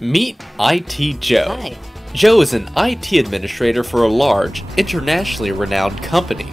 Meet IT Joe. Hi. Joe is an IT administrator for a large, internationally renowned company.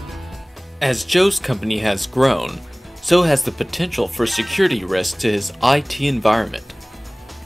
As Joe's company has grown, so has the potential for security risk to his IT environment.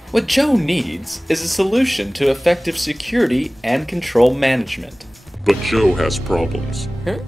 What Joe needs is a solution to effective security and control management. But Joe has problems. Huh?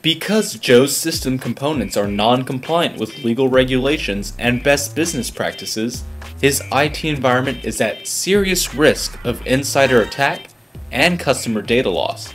Because Joe's system components are non compliant with legal regulations and best business practices, his IT environment is at serious risk of insider attack and customer data loss.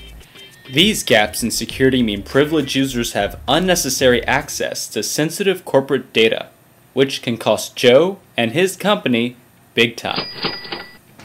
These gaps in security mean privileged users have unnecessary access to sensitive corporate data, which can cost Joe and his company big time.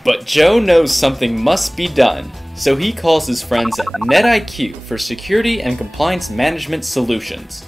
But Joe knows something must be done, so he calls his friends at NetIQ for security and compliance management solutions.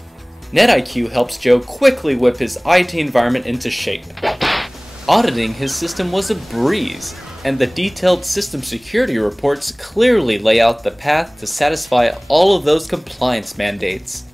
NetIQ helps Joe quickly whip his IT environment into shape. Auditing his system was a breeze, and the detailed system security reports clearly lay out the path to satisfy all of those compliance mandates.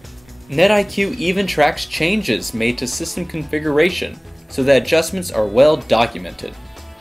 NetIQ even tracks changes made to system configuration so that adjustments are well documented.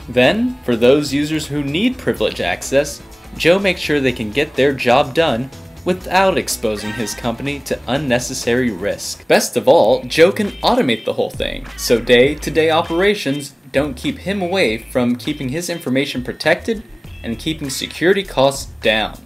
Then, for those users who need privilege access, Joe makes sure they can get their job done without exposing his company to unnecessary risk. Best of all, Joe can automate the whole thing, so day to day operations don't keep him away from keeping his information protected and keeping security costs down.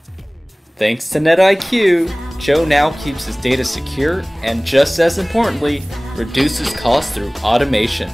Thanks to NetIQ, Joe now keeps his data secure and, just as importantly, reduces costs through automation.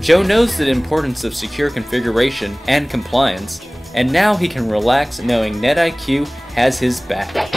Joe knows the importance of secure configuration and compliance, and now he can relax knowing NetIQ has his back.